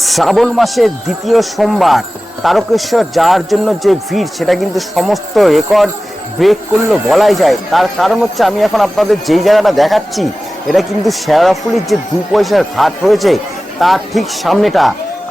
শ্রাবণ মাসের দ্বিতীয় সোমবার, তারকেশ্বর যাওয়ার জন্য যে ভিড়, সেটা কিন্তু সমস্ত রেকর্ড ব্রেক করল বলাই যায়। তার কারণ হচ্ছে, আমি এখন আপনাদের যেই জায়গাটা দেখাচ্ছি, এটা কিন্তু শেয়ারাফুলির যে দু পয়সার ঘাট রয়েছে, তার ঠিক সামনেটা।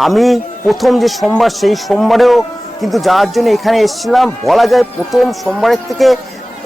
আমি প্রথম যে সোমবার, সেই সোমবারেও কিন্তু যাওয়ার জন্য এখানে এসেছিলাম। বলা যায় প্রথম সোমবারের থেকে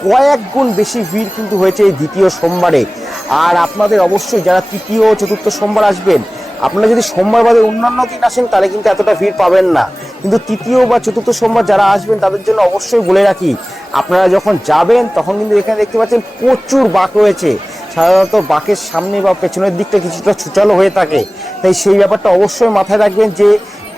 কয়েক গুণ বেশি ভিড় কিন্তু হয়েছে এই দ্বিতীয় সোমবারে। আর আপনাদের অবশ্যই যারা তৃতীয় চতুর্থ সোমবার আসবেন আপনারা যদি সোমবার বাদে অন্যান্য দিন আসেন, তাহলে কিন্তু এতটা ভিড় পাবেন না। কিন্তু তৃতীয় বা চতুর্থ সোমবার যারা আসবেন, তাদের জন্য অবশ্যই বলে রাখি, আপনারা যখন যাবেন, তখন কিন্তু এখানে দেখতে পাচ্ছেন প্রচুর বাঁক রয়েছে। সাধারণত বাঁকের সামনে বা পেছনের দিকটা কিছুটা ছুচালো হয়ে থাকে। তাই সেই ব্যাপারটা অবশ্যই মাথায় রাখবেন যে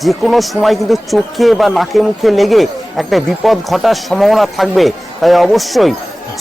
যে কোনো সময় কিন্তু চোখে বা নাকে মুখে লেগে একটা বিপদ ঘটার সম্ভাবনা থাকবে। তাই অবশ্যই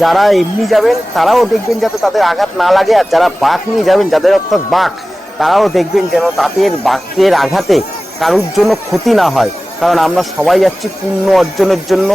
যারা এমনি যাবেন, তারাও দেখবেন যাতে তাদের আঘাত না লাগে। আর যারা বাঘ নিয়ে যাবেন, যাদের অর্থাৎ বাঘ তারাও দেখবেন যেন তাদের বাক্যের আঘাতে কারুর জন্য ক্ষতি না হয়। কারণ আমরা সবাই যাচ্ছি পুণ্য অর্জনের জন্য,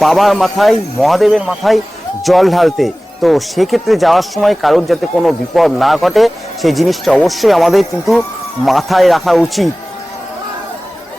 বাবার মাথায়, মহাদেবের মাথায় জল ঢালতে। তো সেক্ষেত্রে যাওয়ার সময় কারোর যাতে কোনো বিপদ না ঘটে, সেই জিনিসটা অবশ্যই আমাদের কিন্তু মাথায় রাখা উচিত।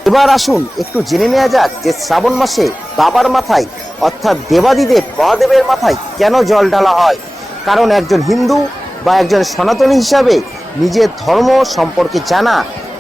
এবার আসুন, একটু জেনে নেওয়া যাক যে শ্রাবণ মাসে বাবার মাথায়, অর্থাৎ দেবাদিদেব মহাদেবের মাথায় কেন জল ঢালা হয়? কারণ একজন হিন্দু বা একজন সনাতনী হিসাবে নিজের ধর্ম সম্পর্কে জানা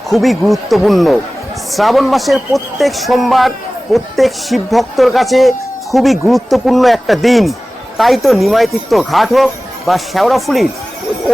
খুবই গুরুত্বপূর্ণ। শ্রাবণ মাসের প্রত্যেক সোমবার, প্রত্যেক শিব ভক্তর কাছে খুবই গুরুত্বপূর্ণ একটা দিন। তাই তো নিমাইতীর্থ ঘাট হোক বা শেওড়াফুলির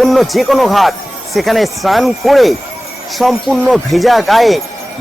অন্য যে কোনো ঘাট, সেখানে স্নান করে সম্পূর্ণ ভেজা গায়ে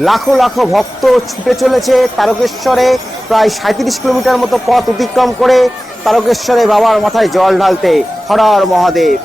লাখো লাখো ভক্ত ছুটে চলেছে তারকেশ্বরে, প্রায় সাঁত্রিশ কিলোমিটার মতো পথ অতিক্রম করে তারকেশ্বরে বাবার মাথায় জল ঢালতে। হর হর মহাদেব।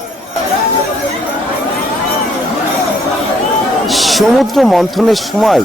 সমুদ্র মন্থনের সময়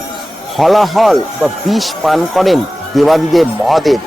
হলাহল বা বিষ পান করেন দেবাদিদেব মহাদেব।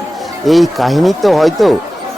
এই কাহিনী তো হয়তো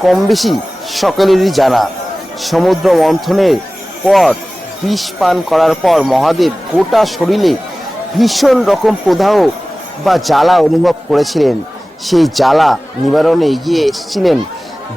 কম বেশি সকলেরই জানা। সমুদ্র মন্থনের পর বিষ পান করার পর মহাদেব গোটা শরীরে ভীষণ রকম প্রদাহ বা জ্বালা অনুভব করেছিলেন। সেই জ্বালা নিবারণে এগিয়ে এসেছিলেন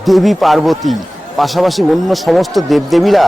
দেবী পার্বতী। পাশাপাশি অন্য সমস্ত দেবদেবীরা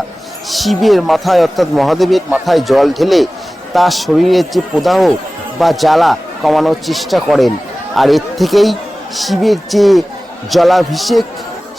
শিবের মাথায় অর্থাৎ মহাদেবের মাথায় জল ঢেলে তার শরীরের যে প্রদাহ বা জ্বালা কমানোর চেষ্টা করেন। আর এর থেকেই শিবের যে জলাভিষেক,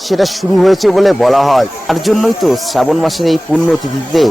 সেটা শুরু হয়েছে বলে বলা হয়। তার জন্যই তো শ্রাবণ মাসের এই পুণ্য তিথিতে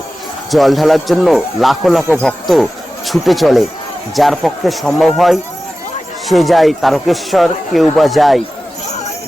জল ঢালার জন্য লাখো লাখো ভক্ত ছুটে চলে। যার পক্ষে সম্ভব হয়, সে যায় তারকেশ্বর, কেউ বা যায়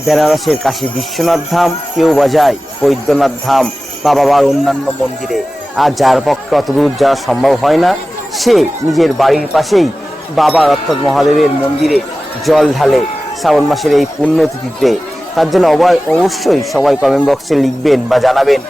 বেনারসের কাশী বিশ্বনাথ ধাম, কেউ বা যায় বৈদ্যনাথ ধাম বা বাবার অন্যান্য মন্দিরে। আর যার পক্ষে অতদূর যাওয়া সম্ভব হয় না সে নিজের বাড়ির পাশেই বাবা অর্থাৎ মহাদেবের মন্দিরে জল ঢালে শ্রাবণ মাসের এই পুণ্যতিথিতে। তার জন্য অবাই- অবশ্যই সবাই কমেন্ট বক্সে লিখবেন বা জানাবেন।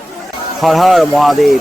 হর হর মহাদেব,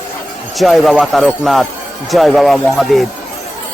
জয় বাবা তারকনাথ, জয় বাবা মহাদেব।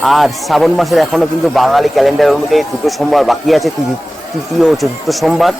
আর শ্রাবণ মাসের এখনও কিন্তু বাঙালি ক্যালেন্ডার অনুযায়ী দুটো সোমবার বাকি আছে তৃতীয় ও চতুর্থ সোমবার।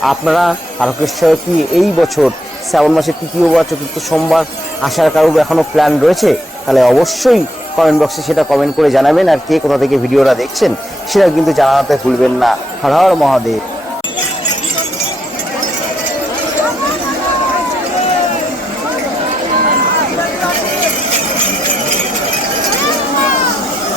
আপনারা তারকেশ্বরে কি এই বছর শ্রাবণ মাসের তৃতীয় বা চতুর্থ সোমবার আসার কারও এখনও প্ল্যান রয়েছে? তাহলে অবশ্যই কমেন্ট বক্সে সেটা কমেন্ট করে জানাবেন আর কে কোথা থেকে ভিডিওটা দেখছেন সেটা কিন্তু জানাতে ভুলবেন না। হর হর মহাদেব।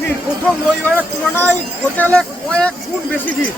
ভিড়। প্রথম রবিবারের তুলনায় হোটেলে কয়েক গুণ বেশি ভিড়।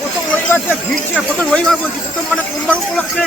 প্রথম রবিবার যে ভিড় ছিল, প্রথম রবিবার বলছি, প্রথম মানে সোমবার উপলক্ষে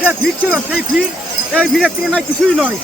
যে ভিড় ছিল, সেই ভিড় এই ভিড়ের তুলনায় কিছুই নয়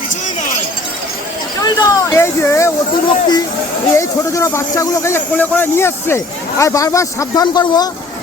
এই যে অতিভক্তি, এই ছোট ছোট বাচ্চাগুলোকে যে কোলে করে নিয়ে এসছে, আর বারবার সাবধান করব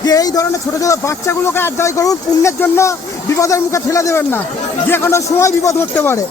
যে এই ধরনের ছোট ছোট বাচ্চাগুলোকে যাই করুন, পুণ্যের জন্য বিপদের মুখে ঠেলে দেবেন না যে কোনো সময় বিপদ ঘটতে পারে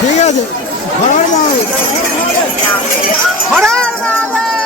ঠিক আছে হর হর মহাদেব। হর হর মহাদেব।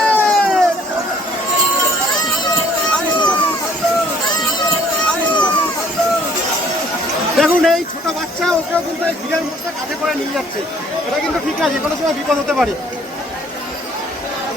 দেখুন এই ছোট বাচ্চা, ওকেও কিন্তু এই ভিড়ের মধ্যে কাঁধে করে নিয়ে যাচ্ছে। এটা কিন্তু ঠিক আছে কোনো সময় বিপদ হতে পারে।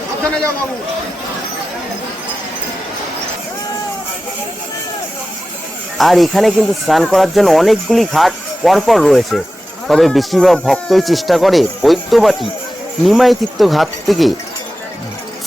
সাবধানে যাও বাবু। আর এখানে কিন্তু স্নান করার জন্য অনেকগুলি ঘাট পরপর রয়েছে। তবে বেশিরভাগ ভক্তই চেষ্টা করে বৈদ্যবাটি নিমাই তীর্থ ঘাট থেকে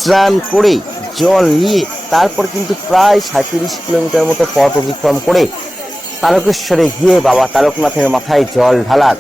স্নান করে জল নিয়ে তারপর কিন্তু প্রায় সাঁত্রিশ কিলোমিটার মতো পথ অতিক্রম করে তারকেশ্বরে গিয়ে বাবা তারকনাথের মাথায় জল ঢালার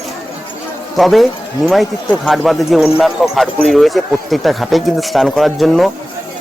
তবে নিমাইতীর্থ ঘাট বাদে যে অন্যান্য ঘাটগুলি রয়েছে, প্রত্যেকটা ঘাটেই কিন্তু স্নান করার জন্য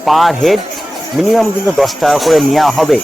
পার হেড মিনিমাম কিন্তু দশ টাকা করে নেওয়া হবে।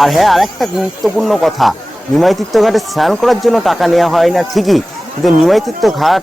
আর হ্যাঁ আরেকটা গুরুত্বপূর্ণ কথা, নিমাইতীর্থ ঘাটে স্নান করার জন্য টাকা নেওয়া হয় না ঠিকই, কিন্তু নিমাইতীর্থ ঘাট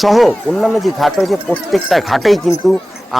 সহ অন্যান্য যে ঘাট রয়েছে, প্রত্যেকটা ঘাটেই কিন্তু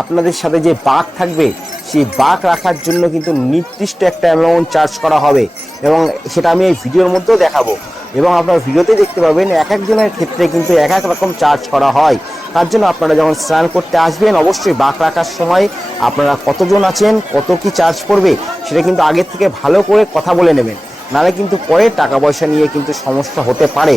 আপনাদের সাথে যে বাঘ থাকবে সেই বাঘ রাখার জন্য কিন্তু নির্দিষ্ট একটা অ্যামাউন্ট চার্জ করা হবে। এবং সেটা আমি এই ভিডিওর মধ্যেও দেখাবো। এবং আপনারা ভিডিওতে দেখতে পাবেন এক একজনের ক্ষেত্রে কিন্তু এক এক রকম চার্জ করা হয়। তার জন্য আপনারা যখন স্নান করতে আসবেন, অবশ্যই বাঘ রাখার সময় আপনারা কতজন আছেন, কত কি চার্জ পড়বে, সেটা কিন্তু আগের থেকে ভালো করে কথা বলে নেবেন। নাহলে কিন্তু পরে টাকা পয়সা নিয়ে কিন্তু সমস্যা হতে পারে।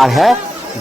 আর হ্যাঁ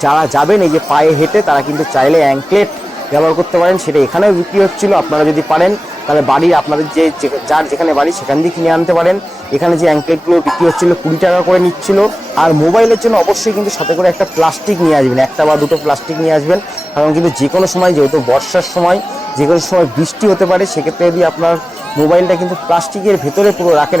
যারা যাবেন এই যে পায়ে হেঁটে, তারা কিন্তু চাইলে অ্যাঙ্কলেট ব্যবহার করতে পারেন। সেটা এখানেও বিক্রি হচ্ছিল। আপনারা যদি পারেন তাহলে বাড়ি আপনাদের যে যার যেখানে বাড়ি সেখান দিয়ে কিনে আনতে পারেন। এখানে যে অ্যাঙ্কলেটগুলো বিক্রি হচ্ছিল কুড়ি টাকা করে নিচ্ছিল। আর মোবাইলের জন্য অবশ্যই কিন্তু সাথে করে একটা প্লাস্টিক নিয়ে আসবেন, একটা বা দুটো প্লাস্টিক নিয়ে আসবেন। কারণ কিন্তু যে কোনো সময় যেহেতু বর্ষার সময়, যে কোনো সময় বৃষ্টি হতে পারে, সেক্ষেত্রে যদি আপনার মোবাইলটা কিন্তু প্লাস্টিকের ভেতরে পুরো রাখেন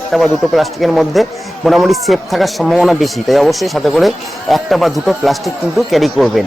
একটা বা দুটো প্লাস্টিকের মধ্যে, মোটামুটি সেফ থাকার সম্ভাবনা বেশি। তাই অবশ্যই সাথে করে একটা বা দুটো প্লাস্টিক কিন্তু ক্যারি করবেন।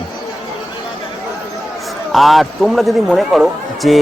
আর তোমরা যদি মনে করো যে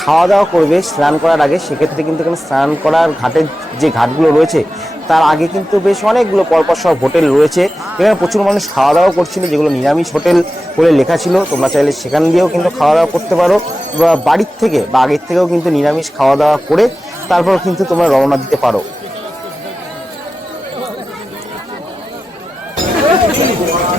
খাওয়া দাওয়া করবে, স্নান করার আগে, সেক্ষেত্রে কিন্তু এখানে স্নান করার ঘাটের যে ঘাটগুলো রয়েছে, তার আগে কিন্তু বেশ অনেকগুলো পরপর সব হোটেল রয়েছে। এখানে প্রচুর মানুষ খাওয়া দাওয়া করছিল, যেগুলো নিরামিষ হোটেল বলে লেখা ছিল। তোমরা চাইলে সেখান দিয়েও কিন্তু খাওয়া দাওয়া করতে পারো। বা বাড়ির থেকে বা আগের থেকেও কিন্তু নিরামিষ খাওয়া দাওয়া করে তারপর কিন্তু তোমরা রওনা দিতে পারো।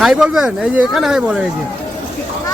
হাই বলবেন? এই যে এখানে হাই বলেন, এই যে।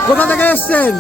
কোথা থেকে এসছেন?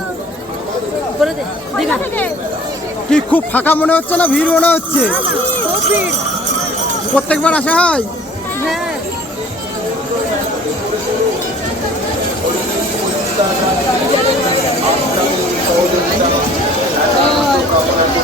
কি খুব ফাঁকা মনে হচ্ছে না? ভিড় মনে হচ্ছে? প্রত্যেকবার আসা হয়?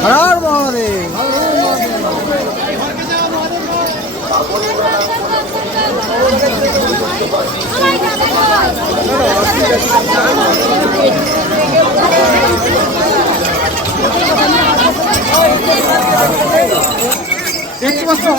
হর মহাদেব।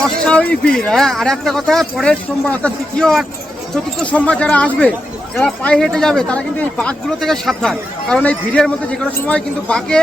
অস্বাভাবিক ভিড় হ্যাঁ? আর একটা কথা, পরের সোমবার, অর্থাৎ দ্বিতীয় আর চতুর্থ সোমবার যারা আসবে, যারা পায়ে হেঁটে যাবে, তারা কিন্তু এই বাঘগুলো থেকে সাবধান। কারণ এই ভিড়ের মধ্যে যে কোনো সময় কিন্তু বাঘে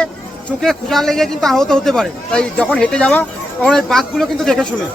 চোখে ক্ষুধা লেগে কিন্তু আহত হতে পারে। তাই যখন হেঁটে যাওয়া, তখন এই বাঘগুলো কিন্তু দেখে শুনে।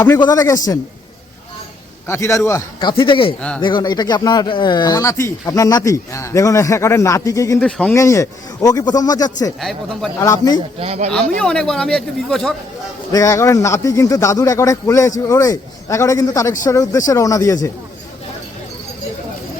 আপনি কোথা থেকে এসেছেন? কাঠি দারুয়া কাথি থেকে? হ্যাঁ। দেখুন এটা কি আপনার নাতি। আপনার নাতি? হ্যাঁ। দেখুন একেবারে নাতিকে কিন্তু সঙ্গে নিয়ে ও কি প্রথমবার যাচ্ছে? আর আপনি? আমিও অনেকবার আমি একটু বিশ বছর। দেখো একেবারে নাতি কিন্তু দাদুর একেবারে কোলে ওরে একেবারে কিন্তু তারেশ্বরের উদ্দেশ্যে রওনা দিয়েছে।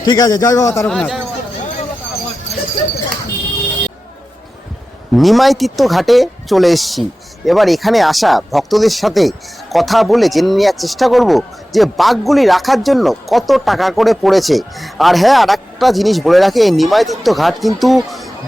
ঠিক আছে জয় বাবা তারকনাথ। নিমাই তীর্থ ঘাটে চলে এসেছি। এবার এখানে আসা ভক্তদের সাথে কথা বলে জেনে নেওয়ার চেষ্টা করব যে বাঘগুলি রাখার জন্য কত টাকা করে পড়েছে। আর হ্যাঁ আর একটা জিনিস বলে রাখি, এই নিমাই তীর্থ ঘাট কিন্তু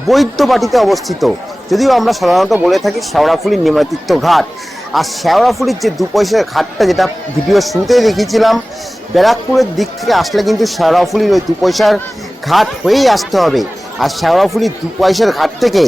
বৈদ্যবাটিতে অবস্থিত। যদিও আমরা সাধারণত বলে থাকি শেওড়াফুলির নিমাই তীর্থ ঘাট। আর শেওড়াফুলির যে দু পয়সার ঘাটটা, যেটা ভিডিও শুরুতেই দেখিয়েছিলাম, ব্যারাকপুরের দিক থেকে আসলে কিন্তু শেওড়াফুলির ওই দু পয়সার ঘাট হয়েই আসতে হবে। আর শেওড়াফুলির দু পয়সার ঘাট থেকে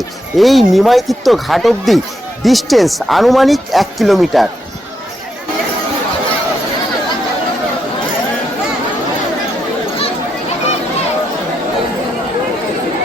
এই নিমাইতীর্থ ঘাট অবধি ডিস্টেন্স আনুমানিক এক কিলোমিটার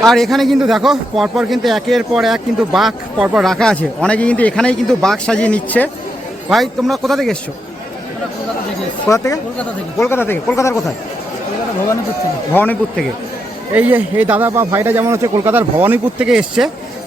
আর এখানে কিন্তু দেখো পরপর কিন্তু একের পর এক কিন্তু বাঘ পরপর রাখা আছে। অনেকে কিন্তু এখানেই কিন্তু বাঘ সাজিয়ে নিচ্ছে। ভাই তোমরা কোথা থেকে এসছো? কোথা থেকে? কলকাতা থেকে। কলকাতার কোথায়? ভবানীপুর থেকে। ভবানীপুর থেকে। এই যে এই দাদা বা ভাইটা যেমন হচ্ছে কলকাতার ভবানীপুর থেকে এসছে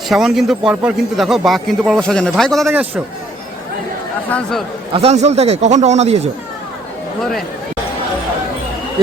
সেমন কিন্তু পরপর কিন্তু দেখো বাঘ কিন্তু পরপর সাজানো ভাই কোথা থেকে এসছো? আসানসোল। আসানসোল থেকে? কখন রওনা দিয়েছ?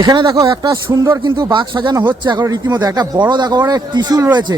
এখানে দেখো একটা সুন্দর কিন্তু বাঘ সাজানো হচ্ছে এখন রীতিমতো। একটা বড় দেখো মানে ত্রিশুল রয়েছে।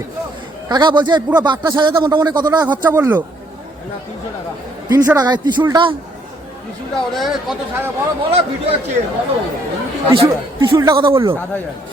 কাকা বলছে পুরো বাঘটা সাজাতে মোটামুটি কত টাকা খরচা বলল? তিনশো টাকা। তিনশো এই ত্রিশুলটা? ত্রিশুল ত্রিশুলটা কত বলল?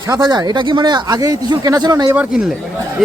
সাত হাজার। এটা কি মানে আগে এই ত্রিশুল কেনা ছিল না এবার কিনলে?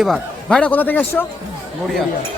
এবার। ভাইরা কোথা থেকে এসছো?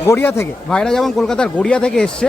গড়িয়া। থেকে। ভাইরা যেমন কলকাতার গড়িয়া থেকে এসছে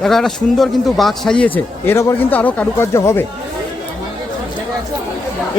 দেখো একটা সুন্দর কিন্তু বাঘ সাজিয়েছে। এর ওপর কিন্তু আরও কারুকার্য হবে।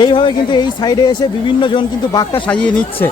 এইভাবে কিন্তু এই সাইডে এসে বিভিন্ন জন কিন্তু বাঘটা সাজিয়ে নিচ্ছে।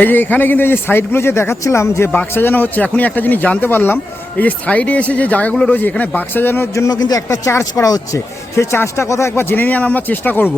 এই যে এখানে কিন্তু এই যে সাইডগুলো যে দেখাচ্ছিলাম যে বাঘ সাজানো হচ্ছে এখনই একটা জিনিস জানতে পারলাম। এই যে সাইডে এসে যে জায়গাগুলো রয়েছে, এখানে বাক্স সাজানোর জন্য কিন্তু একটা চার্জ করা হচ্ছে। সেই চার্জটা কথা একবার জেনে নিয়ে আমরা চেষ্টা করব।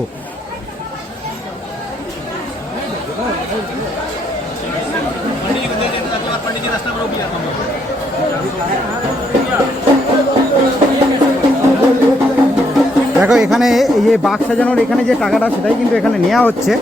দেখো, এখানে এই যে বাক্স সাজানোর এখানে যে টাকাটা, সেটাই কিন্তু এখানে নেওয়া হচ্ছে।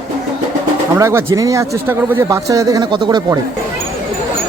আমরা একবার জেনে নেওয়ার চেষ্টা করব যে বাক্স সাজাতে এখানে কত করে পড়ে।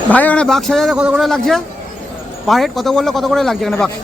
ভাই, এখানে বাক্স সাজাতে কত করে লাগছে? পার হেড কত বলল কত করে লাগছে এখানে বাক্স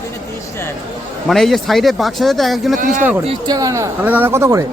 মানে এই যে সাইডে বাক্স সাজাতে এক একজনের তিরিশ টাকা করে। তিরিশ টাকা না। তাহলে দাদা কত করে?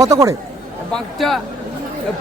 কত করে? বাঘটা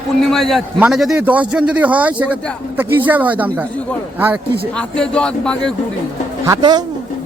পূর্ণিমায় যাচ্ছে। মানে যদি জন যদি হয় তা কি হিসাবে হয় দামটা? হ্যাঁ কি হাতে দশ বাঘে কুড়ি। হাতে?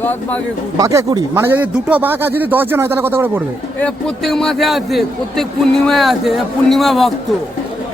দশ বাঘে কুড়ি। বাকে কুড়ি। মানে যদি দুটো বাঘ আর যদি জন হয় তাহলে কত করে পড়বে? প্রত্যেক মাসে আছে প্রত্যেক পূর্ণিমায় আছে পূর্ণিমা ভক্ত।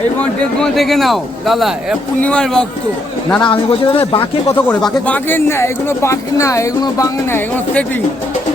এই ডেটগুলো দেখে নাও দাদা পূর্ণিমার ভক্ত। না না আমি বলছি দাদা বাকে কত করে? বাকে না এগুলো বাঘ না এগুলো বাঘ না এগুলো সেটিং।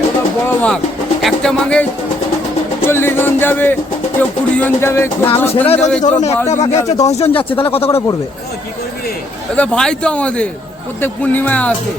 এগুলো বড় মাঘ একটা মাঘে চল্লিশ জন যাবে কেউ কুড়ি জন যাবে আমি সেটাই বলছি ধরুন একটা বাঘে দশ জন যাচ্ছে তাহলে কত করে পড়বে? এটা ভাই তো আমাদের প্রত্যেক পূর্ণিমায় আসে।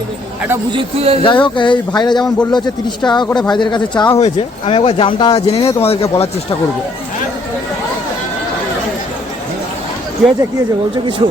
এটা বুঝে তুই যাই হোক এই ভাইরা যেমন বলল হচ্ছে তিরিশ টাকা করে ভাইদের কাছে চাওয়া হয়েছে আমি একবার জামটা জেনে নিয়ে তোমাদেরকে বলার চেষ্টা করব। কি হয়েছে কি হয়েছে, বলছো কিছু?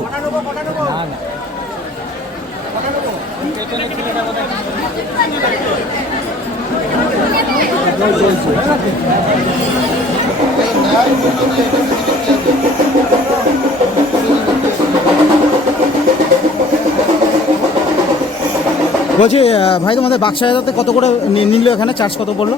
বলছি ভাই, তোমাদের বাক্সা কত করে নিল এখানে? চার্জ কত পড়ল?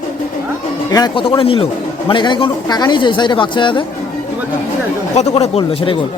এখানে কত করে নিল? মানে এখানে কোনো টাকা নিয়েছে এই সাইডে বাক্সা কত করে পড়ল সেটাই বল।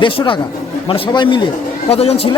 দেড়শো টাকা। মানে সবাই মিলে কতজন ছিল?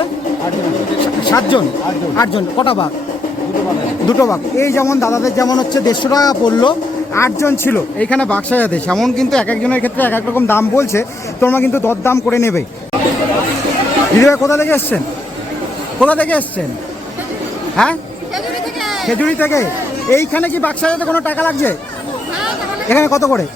সাতজন। আটজন। কটা বাঘ? দুটো বাঘ। এই যেমন দাদাদের যেমন হচ্ছে দেড়শো টাকা পড়ল, আটজন ছিল। এইখানে বাক্সা যাতে সেমন কিন্তু এক একজনের ক্ষেত্রে এক এক রকম দাম বলছে। তোমরা কিন্তু দরদাম করে নেবে। দিদিভাই কোথা থেকে এসছেন? কোথা থেকে এসছেন? হ্যাঁ? খেজুরি থেকে। এইখানে কি বাক্সা যেতে কোনো টাকা লাগছে? এখানে কত করে?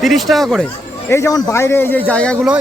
তিরিশ টাকা করে। এই যেমন বাইরে এই যে জায়গাগুলো,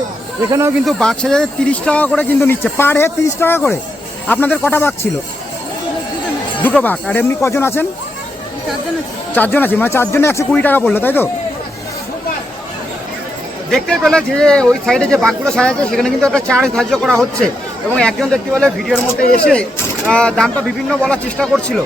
এখানেও কিন্তু বাক্সা যেতে তিরিশ টাকা করে কিন্তু নিচ্ছে। পার হেড তিরিশ টাকা করে। আপনাদের কটা বাঘ ছিল? দুটো বাঘ। আর এমনি কজন আছেন? চারজন আছে। মানে চারজনে একশো কুড়ি টাকা পড়ল, তাই তো? দেখতে পেলে যে ওই সাইডে যে বাঘগুলো সাজাচ্ছে সেখানে কিন্তু একটা চার্জ ধার্য করা হচ্ছে। এবং একজন দেখতে পেলে ভিডিওর মধ্যে এসে দামটা বিভিন্ন বলার চেষ্টা করছিল।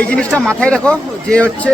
এই জিনিসটা মাথায় রাখো যে হচ্ছে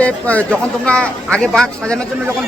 যখন তোমরা আগে বাঘ সাজানোর জন্য যখন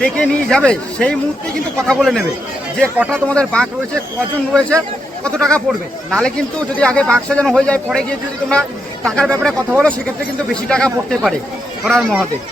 ডেকে নিয়ে যাবে, সেই মুহূর্তে কিন্তু কথা বলে নেবে যে কটা তোমাদের বাঘ রয়েছে, কজন রয়েছে, কত টাকা পড়বে। নালে কিন্তু যদি আগে বাঘ সাজানো হয়ে যায়, পরে গিয়ে যদি তোমরা টাকার ব্যাপারে কথা বলো, সেক্ষেত্রে কিন্তু বেশি টাকা পড়তে পারে করার মহাদেব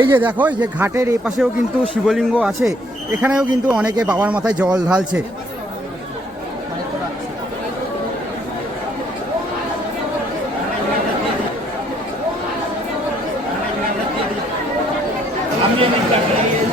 এই যে দেখো যে ঘাটের এই পাশেও কিন্তু শিবলিঙ্গ আছে। এখানেও কিন্তু অনেকে বাবার মাথায় জল ঢালছে।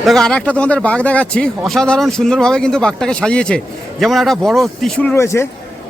দেখো আর একটা তোমাদের বাঘ দেখাচ্ছি। অসাধারণ সুন্দরভাবে কিন্তু বাঘটাকে সাজিয়েছে। যেমন একটা বড় ত্রিশূল রয়েছে।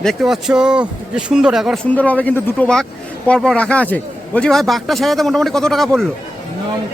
দেখতে পাচ্ছ যে সুন্দর একবার সুন্দরভাবে কিন্তু দুটো বাঘ পরপর রাখা আছে। বলছি ভাই বাঘটা সাজাতে মোটামুটি কত টাকা পড়ল?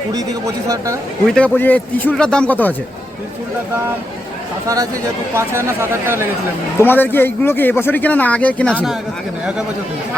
কুড়ি থেকে পঁচিশ হাজার টাকা। কুড়ি থেকে পঁচিশ ত্রিশূলটার দাম কত আছে? ত্রিশুলটার দাম তোমাদের কি এইগুলো কি এবছরই কেনা না আগে কেনা ছিল?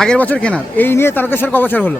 আগের বছর কেনা। এই নিয়ে তারকেশ্বর ক বছর হলো?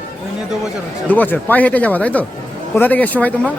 দু বছর। পায়ে হেঁটে যাবা তাই তো? কোথা থেকে এসছো ভাই তোমরা?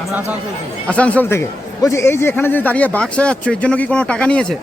আসানসোল থেকে। বলছি এই যে এখানে যদি দাঁড়িয়ে বাঘ সাজাচ্ছ এর জন্য কি কোনো টাকা নিয়েছে?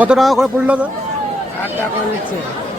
কত টাকা করে পড়ল তো?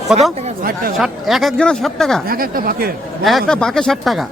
কত? ষাট এক একজনের ষাট টাকা? এক একটা বাকে ষাট টাকা।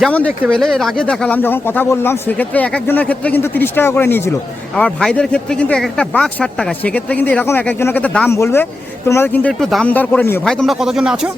যেমন দেখতে পেলে এর আগে দেখালাম যখন কথা বললাম সেক্ষেত্রে এক একজনের ক্ষেত্রে কিন্তু তিরিশ টাকা করে নিয়েছিল। আবার ভাইদের ক্ষেত্রে কিন্তু এক একটা বাঘ ষাট টাকা সেক্ষেত্রে কিন্তু এরকম এক একজনের ক্ষেত্রে দাম বলবে তোমরা কিন্তু একটু দাম দর করে নিও। ভাই তোমরা কতজন আছো?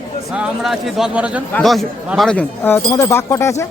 আমরা আছি দশ বারো জন। দশ বারো জন। তোমাদের বাঘ কটা আছে?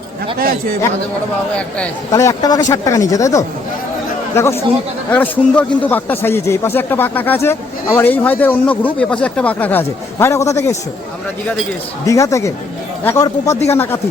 তাহলে একটা বাঘে ষাট টাকা নিয়েছে তাই তো? দেখো একটা সুন্দর কিন্তু বাঘটা সাজিয়েছে। এই পাশে একটা বাঘ রাখা আছে আবার এই ভাইদের অন্য গ্রুপ এ পাশে একটা বাঘ রাখা আছে। ভাইরা কোথা থেকে এসছো? আমরা দীঘা থেকে দীঘা থেকে? একবার পোপার দীঘা না কাথি?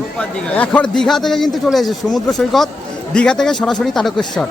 এখন দীঘা। থেকে কিন্তু চলে এসেছে সমুদ্র সৈকত দীঘা থেকে সরাসরি তারকেশ্বর।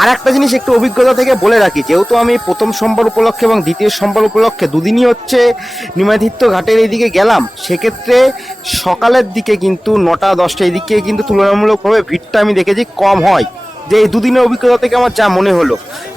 আর একটা জিনিস একটু অভিজ্ঞতা থেকে বলে রাখি যেহেতু আমি প্রথম সোমবার উপলক্ষে এবং দ্বিতীয় সোমবার উপলক্ষে দুদিনই হচ্ছে নিমাতীর্থ ঘাটের এইদিকে গেলাম সেক্ষেত্রে সকালের দিকে কিন্তু নটা দশটা এদিকে কিন্তু তুলনামূলকভাবে ভিড়টা আমি দেখেছি কম হয়। যে এই দুদিনের অভিজ্ঞতা থেকে আমার যা মনে হলো।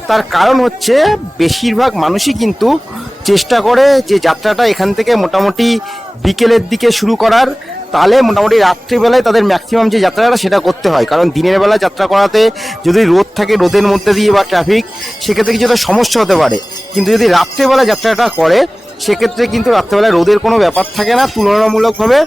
তার কারণ হচ্ছে বেশিরভাগ মানুষই কিন্তু চেষ্টা করে যে যাত্রাটা এখান থেকে মোটামুটি বিকেলের দিকে শুরু করার, তাহলে মোটামুটি রাত্রিবেলায় তাদের ম্যাক্সিমাম যে যাত্রাটা সেটা করতে হয়। কারণ দিনের বেলা যাত্রা করাতে যদি রোদ থাকে রোদের মধ্যে দিয়ে বা ট্রাফিক সেক্ষেত্রে কিছুটা সমস্যা হতে পারে। কিন্তু যদি রাত্রেবেলা যাত্রাটা করে, সেক্ষেত্রে কিন্তু রাত্রেবেলায় রোদের কোনো ব্যাপার থাকে না। তুলনামূলকভাবে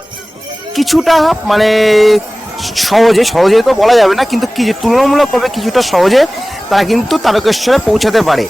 কিছুটা মানে সহজে সহজে তো বলা যাবে না, কিন্তু তুলনামূলকভাবে কিছুটা সহজে তারা কিন্তু তারকেশ্বরে পৌঁছাতে পারে।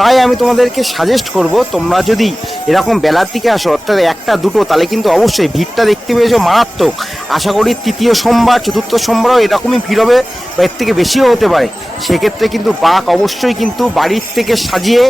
তাই আমি তোমাদেরকে সাজেস্ট করব, তোমরা যদি এরকম বেলার দিকে আসো, অর্থাৎ একটা, দুটো, তাহলে কিন্তু অবশ্যই ভিড়টা দেখতে পেয়েছ মারাত্মক। আশা করি তৃতীয় সোমবার, চতুর্থ সোমবারও এরকমই ভিড় হবে বা এর থেকে বেশিও হতে পারে। সেক্ষেত্রে কিন্তু বাঘ অবশ্যই কিন্তু বাড়ির থেকে সাজিয়ে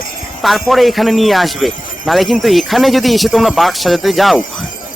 তারপরে এখানে নিয়ে আসবে। নাহলে কিন্তু এখানে যদি এসে তোমরা বাঘ সাজাতে যাও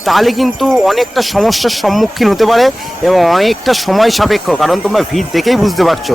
তাহলে কিন্তু অনেকটা সমস্যার সম্মুখীন হতে পারে এবং অনেকটা সময় সাপেক্ষ, কারণ তোমরা ভিড় দেখেই বুঝতে পারছ।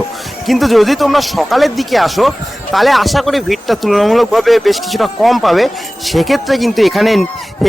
কিন্তু যদি তোমরা সকালের দিকে আসো, তাহলে আশা করি ভিড়টা তুলনামূলকভাবে বেশ কিছুটা কম পাবে। সেক্ষেত্রে কিন্তু এখানে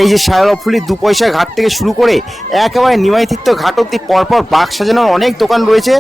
এই যে শায়রফুলির দু পয়সা ঘাট থেকে শুরু করে একেবারে নিমাইতিত্ব ঘাট অব্দি পরপর বাঘ সাজানোর অনেক দোকান রয়েছে।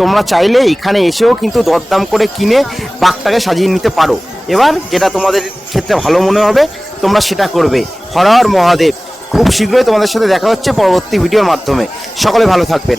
তোমরা চাইলে এখানে এসেও কিন্তু দরদাম করে কিনে বাঘটাকে সাজিয়ে নিতে পারো। এবার যেটা তোমাদের ক্ষেত্রে ভালো মনে হবে, তোমরা সেটা করবে। হর হর মহাদেব। খুব শীঘ্রই তোমাদের সাথে দেখা হচ্ছে পরবর্তী ভিডিওর মাধ্যমে। সকলে ভালো থাকবেন।